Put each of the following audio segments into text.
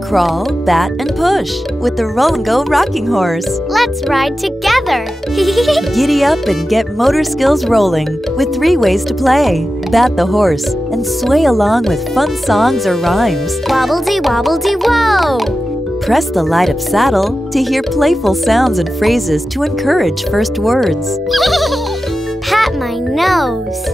Crawl, bat, and push with the Roll and Go Rocking Horse. Let's ride together. Giddy up and get motor skills rolling with three ways to play. Bat the horse and sway along with fun songs or rhymes. Wobble-dee wobble-dee whoa. Press the light up saddle to hear playful sounds and phrases to encourage first words. Pat my nose.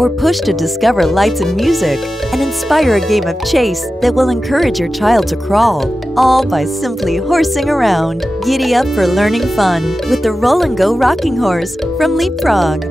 Or push to discover lights and music and inspire a game of chase that will encourage your child to crawl, all by simply horsing around. Giddy up for learning fun with the Roll and Go Rocking Horse from Leapfrog.